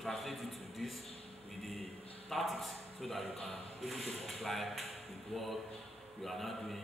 translate it to this with the tactics so that you can be able to comply with what you are now doing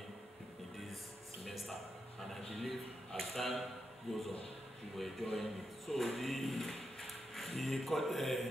in this semester and I believe as time goes on you will enjoy it so the the uh,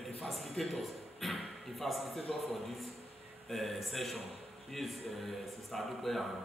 the facilitators the facilitator for this uh, session is uh, Sister Dupe and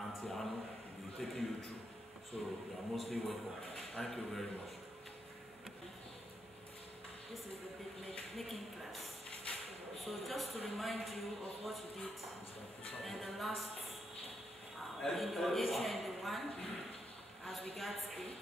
Auntie Anu will be taking you through so you are mostly welcome thank you very much. This is the bead making class. So just to remind you of what you did in the last, uh, in your uh, Asia one, as regards it.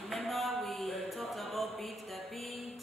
Remember we talked about bead, that bead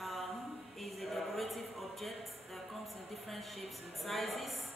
um, is a decorative object that comes in different shapes and sizes.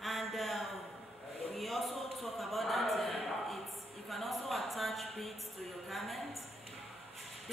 And um, we also talk about that uh, it's, you can also attach beads to your garments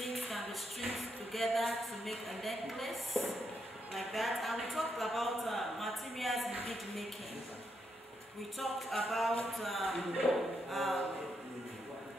Things can be stringed together to make a necklace, like that. And we talked about uh, materials in bead making. We talked about uh,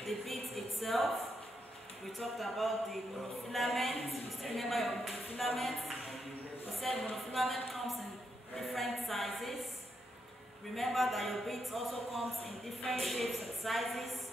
the bead itself. We talked about the monofilament. You still remember your monofilament. We said monofilament comes in different sizes. Remember that your beads also comes in different shapes and sizes.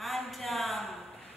And um,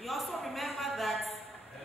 you also remember that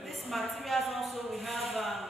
these materials also we have um,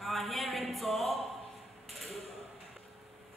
our hearing tool.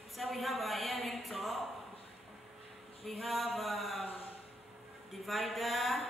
So we have our hearing tool. We have a um, divider.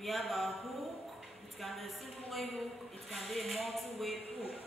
We have a hook. It can be a single way hook. It can be a multi-way hook.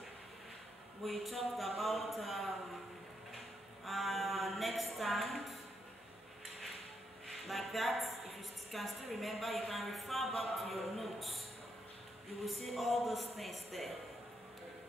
We talked about um, neck stand like that. If you can still remember, you can refer back to your notes. You will see all those things there.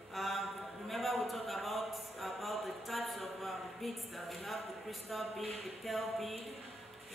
Um, remember we talked about, about the types of um, beads that we have, the crystal bead, the pearl bead.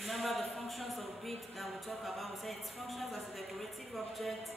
Remember the functions of bead that we talked about. We said it functions as a decorative object.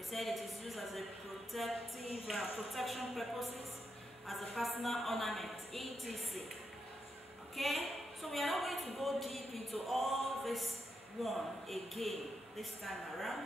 We said it is used as a protective, uh, protection purposes, as a personal ornament, etc. Okay? So we are not going to go deep into all this one again this time around.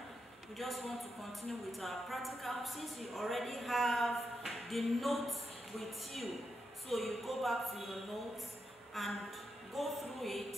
We just want to continue with our practical since you already have the notes with you. So you go back to your notes and go through it.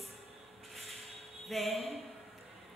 Then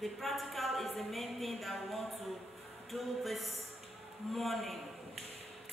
the practical is the main thing that we want to do this morning.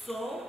So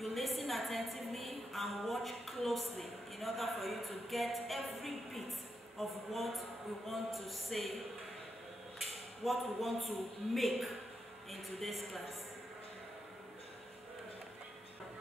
you listen attentively and watch closely in order for you to get every bit of what we want to say, what we want to make in today's class.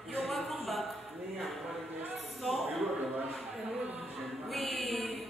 You're welcome back. So, we...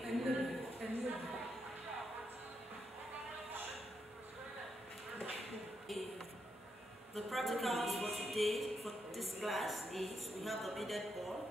The practicals for today, for this class is, we have the beaded ball,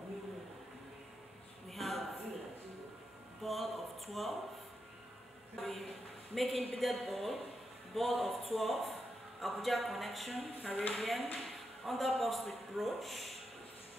we have ball of 12. We make ball, ball of 12, Abuja connection, Caribbean, under box with brooch,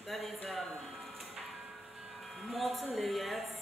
that is um, multi-layers,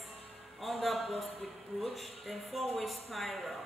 under box with brooch, then four-way spiral.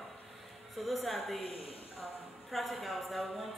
So those are the um, practicals that I want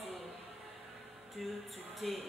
to do today.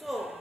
So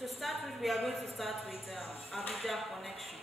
to start with, we are going to start with um, Abuja connection.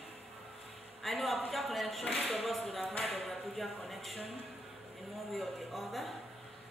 I know Abuja connection, most of us would have heard of Abuja connection in one way or the other.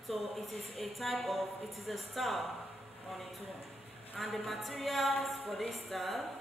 So it is a type of, it is a style on its own. And the materials for this style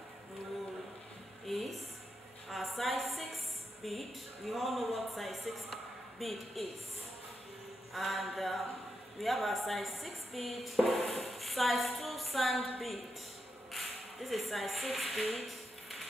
is a size 6 bead. We all know what size 6 bead is. And um, we have our size 6 bead, size 2 sand bead. This is size 6 bead.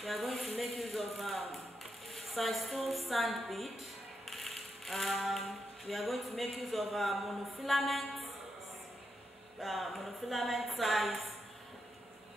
We are going to make use of um, size 2 sand bead. Um, we are going to make use of uh, monofilament, uh, monofilament size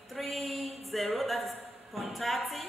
30, that is 0.30.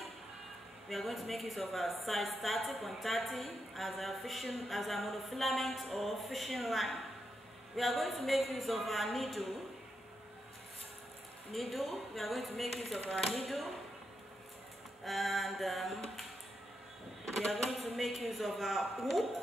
We are going to make use of a uh, size 30.30 as a fishing, as a monofilament or fishing line. We are going to make use of our needle needle. We are going to make use of our needle and um, we are going to make use of our hook.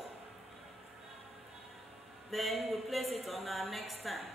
Then we place it on our neck stand.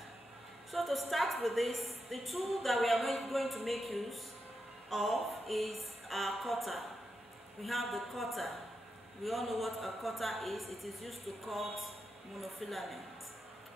So to start with this, the tool that we are going to make use of is our cutter. We have the cutter. We all know what a cutter is. It is used to cut monofilament.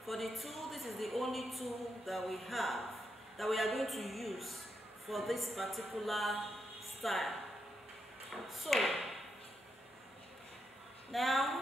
For the tool, this is the only tool that we have that we are going to use for this particular style so now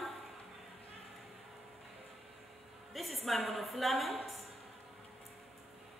this is my monofilament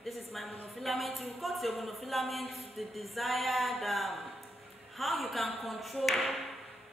this is my monofilament you cut your monofilament to the desired um, how you can control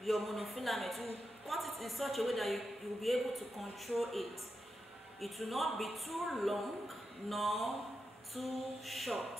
your monofilament you cut it in such a way that you, you will be able to control it it will not be too long nor too short.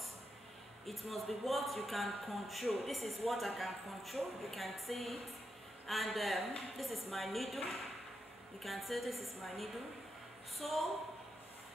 It must be what you can control. This is what I can control. You can see it. And um, this is my needle. You can see this is my needle. So,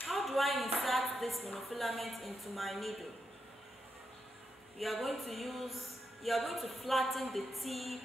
how do I insert this monofilament into my needle? You are going to use, you are going to flatten the tip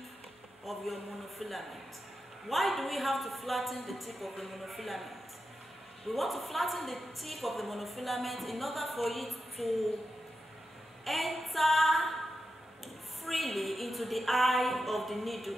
of your monofilament. Why do we have to flatten the tip of the monofilament? We want to flatten the tip of the monofilament in order for it to enter freely into the eye of the needle.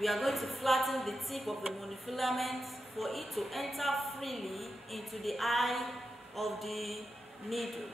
We are going to flatten the tip of the monofilament for it to enter freely into the eye of the needle.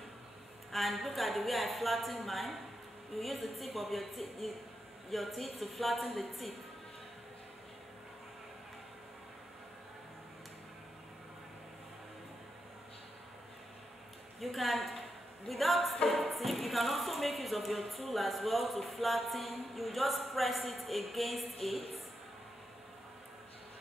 And look at the way I flatten mine. You use the tip of your, your teeth to flatten the tip. You can, without the you can also make use of your tool as well to flatten. You just press it against it.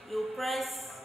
You press,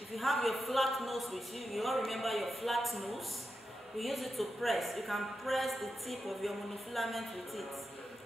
if you have your flat nose with you, you all remember your flat nose. We use it to press. You can press the tip of your monofilament with it.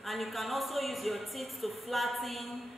And you can also use your teeth to flatten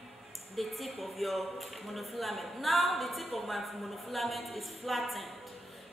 the tip of your monofilament. Now the tip of my monofilament is flattened.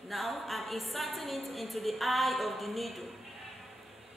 Now I'm inserting it into the eye of the needle.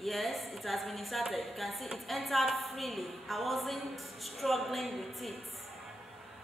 Yes, it has been inserted. You can see it entered freely. I wasn't struggling with it.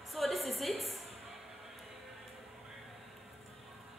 So this is it.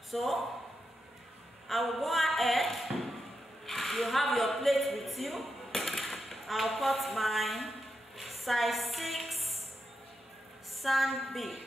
So I will go ahead. You have your plate with you. I'll cut my size 6 sand bead.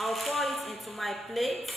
I'll pour it into my plate.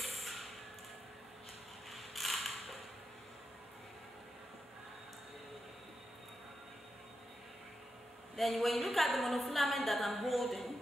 Then when you look at the monofilament that I'm holding,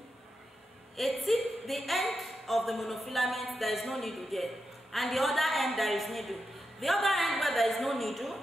a tip, the end of the monofilament, there is no needle yet. And the other end, there is needle. The other end where there is no needle,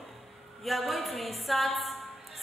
you are going to insert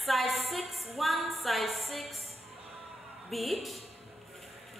size 6, one size 6 bead,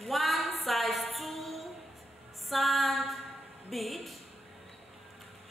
one size 2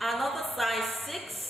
another size 6,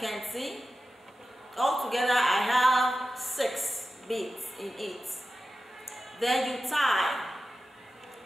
can see altogether I have six beads in it then you tie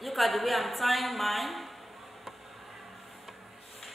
look at the way I'm tying mine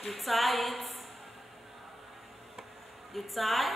you tie it you tie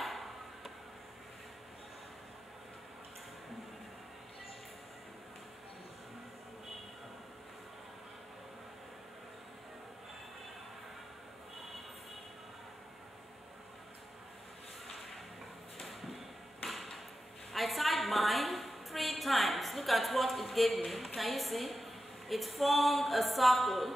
it formed a circle.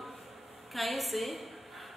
Can you see?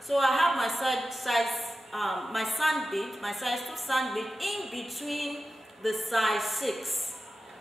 So I have my side size, um, my sand bead, my size 2 sand bead in between the size 6.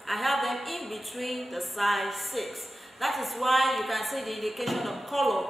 I have them in between the size 6. That is why you can see the indication of color.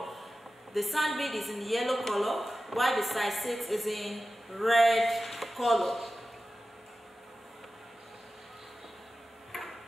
The sand bead is in yellow color, while the size 6 is in red color.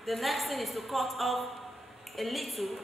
The next thing is to cut off a little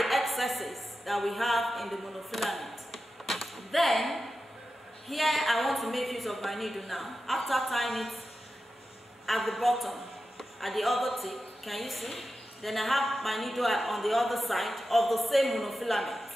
the excesses that we have in the monofilament. Then, here I want to make use of my needle now. After tying it at the bottom, at the other tip, can you see? Then I have my needle on the other side of the same monofilament.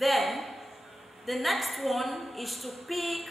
Then, the next one is to pick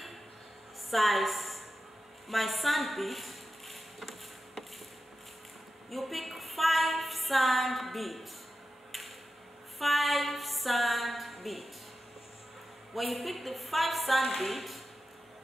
size my sand bead. You pick five sand bead five sand bead when you pick the five sand bead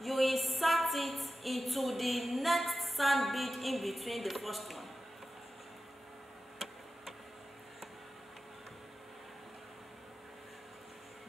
you insert it into the next sand bead in between the first one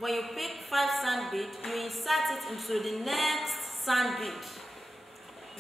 when you pick five sand bead you insert it into the next sand bead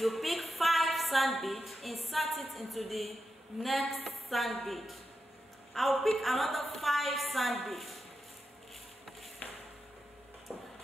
you pick five sand bead insert it into the next sand bead i'll pick another five sand bead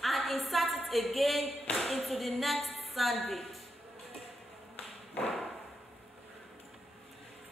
and insert it again into the next sand bead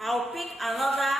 i'll pick another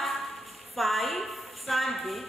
five sand bead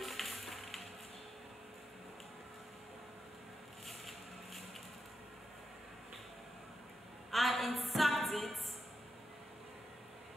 and insert it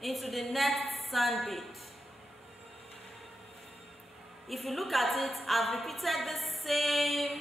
into the next sand bed. If you look at it, I've repeated the same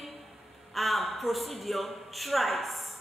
um, procedure thrice.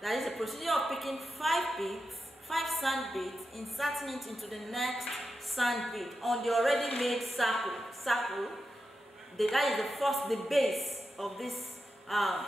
That is the procedure of picking five beads, five sand beads, inserting it into the next sand bead on the already made circle. circle the, that is the first, the base of this um,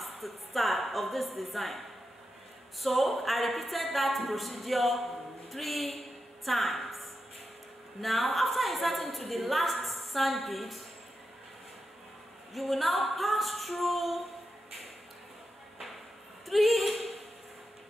style, of this design. So I repeated that procedure three times. Now, after inserting to the last sand bead, you will now pass through three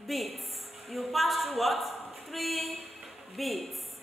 beads. You pass through what? Three beads.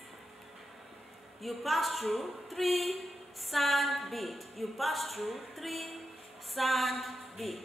You pass through three sand bead. You pass through three sand bead.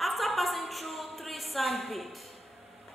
After passing through three sand bead,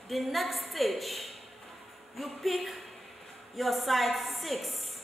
the next stage you pick your size 6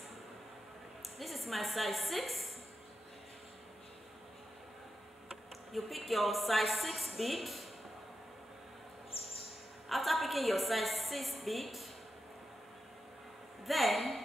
this is my size 6 you pick your size 6 bead after picking your size 6 bead then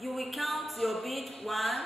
you will count your bead 1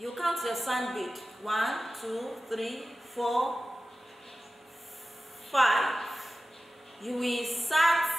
you count your sand bead 1 2 3 4 5 you will start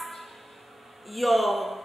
your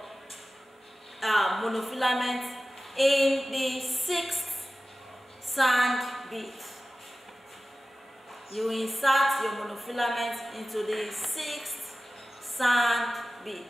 uh, monofilament in the sixth sand bead. You insert your monofilament into the sixth sand bead.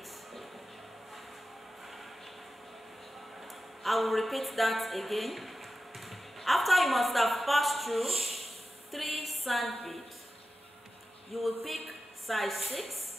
I will repeat that again. After you must have passed through three sand beads, you will pick size 6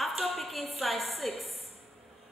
After picking size 6,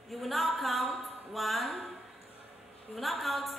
you will now count 1, you will now count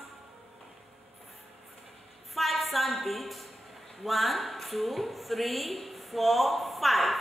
5 sand beads, 1, 2, 3, 4, 5.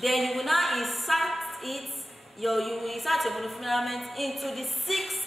Then you will now insert it, your, you will insert your monofilament into the 6th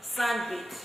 sand bead.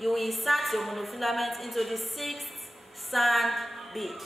You will insert your monofilament into the sixth sand bead.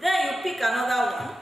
Then you pick another one.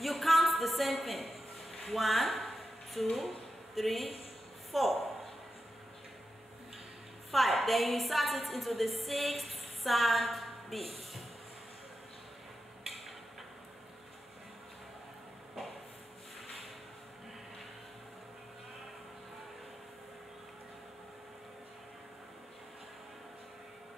You count the same thing. One, two, three, four, five. Then you insert it into the sixth sand bead.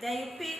Then you pick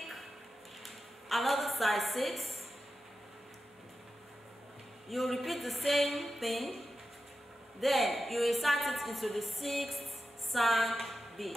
another size 6. You repeat the same thing. Then you insert it into the sixth sand bead.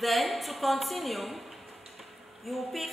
Then to continue, you pick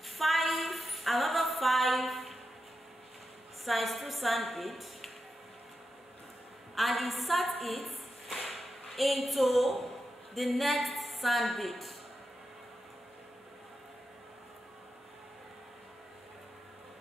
five, another five size 2 sand bead and insert it into the next sand bit.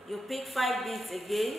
You pick 5 beads again.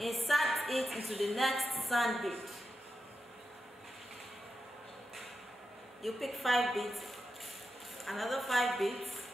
Insert it into the next sand bit. You pick 5 beads, another 5 beads.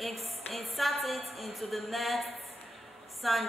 insert it into the next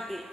bit.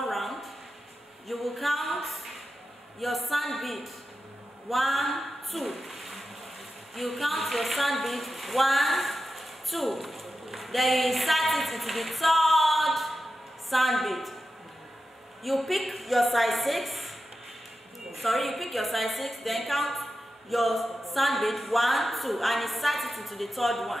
your sandwich one two and insert it into the third one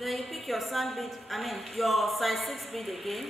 Then you pick your sand bead, I mean your size 6 bead again.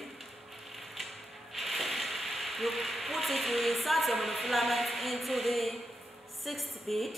You put it, you insert your monofilament into the sixth bead.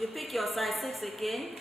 You pick your size 6 again,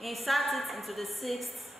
insert it into the sixth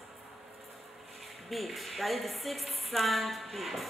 bead, that is the sixth sand bead.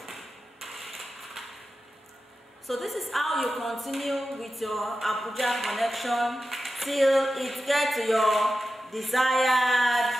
So this is how you continue with your Abuja connection till it gets to your desired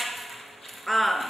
um,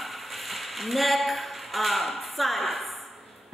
neck um, size,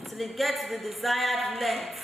till it gets to the desired length.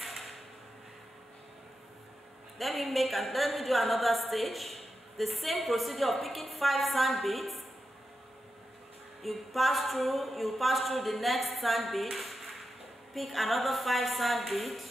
Let me make and let me do another stitch. The same procedure of picking five sand beads. You pass through, you pass through the next sand bead, pick another five sand beads,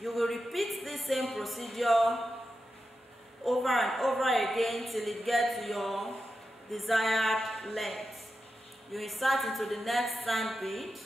You will repeat this same procedure over and over again till it gets to your desired length. You insert into the next sand bead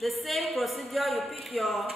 The same procedure, you pick your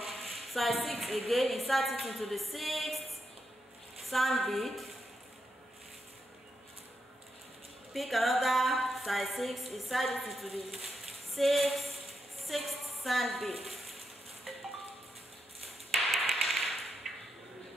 size 6 again, insert it into the 6th sand bead. Pick another size 6, insert it into the 6th, 6 sand bead.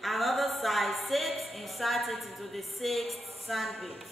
Another size 6, insert it into the 6th sand bead.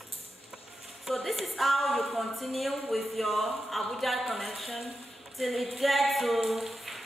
So this is how you continue with your Abuja connection till it gets to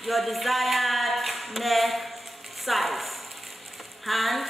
your desired neck size. And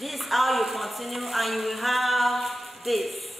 this is how you continue and you will have this.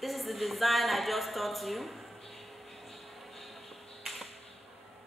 This is the design I just taught you.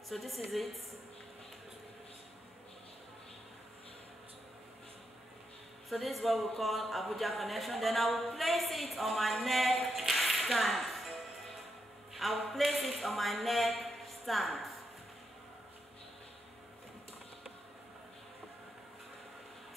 So this is it. So this is what we call Abuja connection. Then I will place it on my neck stand. I will place it on my neck stand.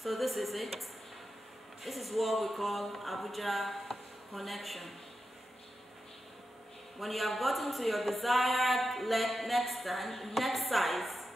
So this is it. This is what we call Abuja connection. When you have gotten to your desired neck stand, neck size,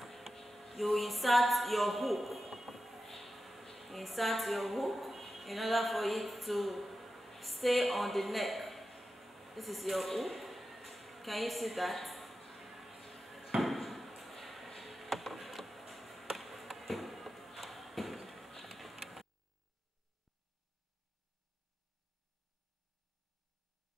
you insert your hook insert your hook in order for it to stay on the neck this is your hook can you see that